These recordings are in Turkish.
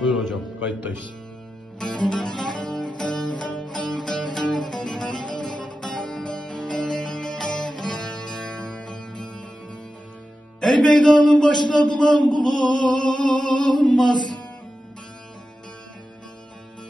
Buyur hocam, kayıttayız. El meydanın başına duman bulunmaz.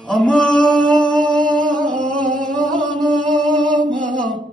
Aman aman.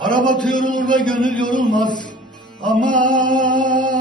Araba yorulur da gönül yorulmaz. Aman.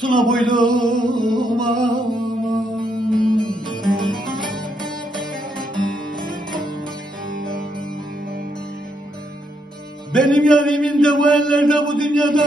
Suna boylum aman. Benim yarimin de bu ellerde bu dünyada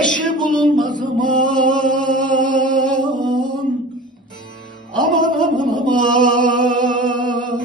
eşi bulunmaz aman. Aman aman aman.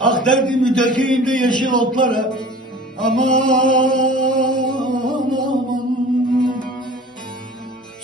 Ah derdimi dökeyim de yeşil otlara. Aman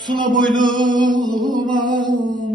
Suna boylum aman.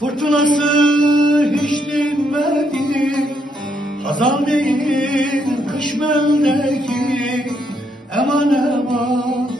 Fırtınası Hazan değil kış beldeki Eman eman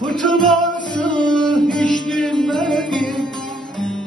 Fırtınası hiç dinmedi.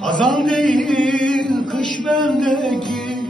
Hazan değil kış bendeki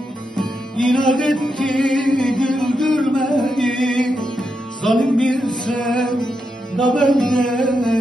İnat etti güldürmedi. Zalim bir sevda bendeki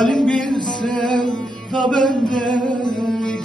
Zalim bir sevda bendeki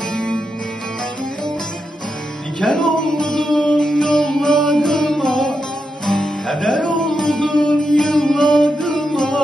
Diken oldun yollarıma Heder oldun yıllarıma.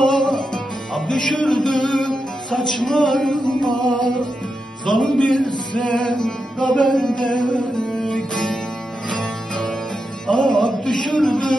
Ab düşürdü saçlarıma Zalim bir sevda bendeki Ah düşürdü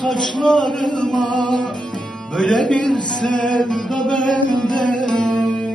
saçlarıma Böyle bir sevda bende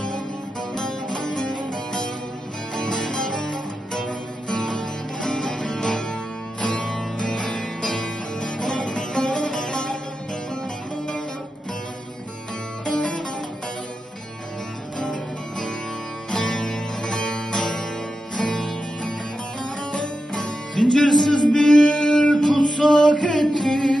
Zincirsiz bir tutsak etti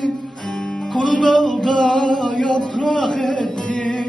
Kuru dalda yaprak etti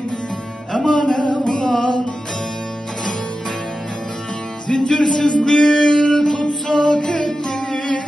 Eman eman Zincirsiz bir tutsak etti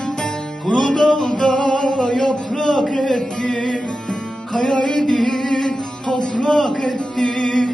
Kuru dalda yaprak etti Kaya idi toprak etti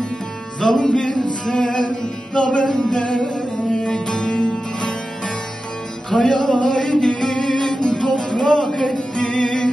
Zalim bir sevda bendeki Kayaydım toprak etti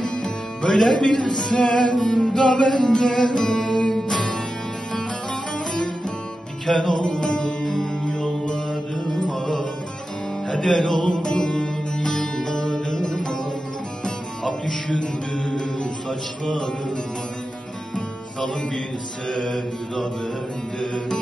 Böyle bir sevda bende Diken oldun yollarıma Heder oldun yıllarıma. Hak düşürdü saçlarıma Zalim bir sevda bende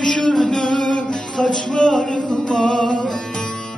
düşürdü saçlarıma.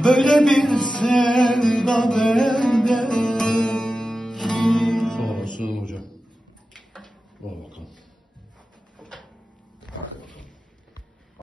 Böyle bir sevda bende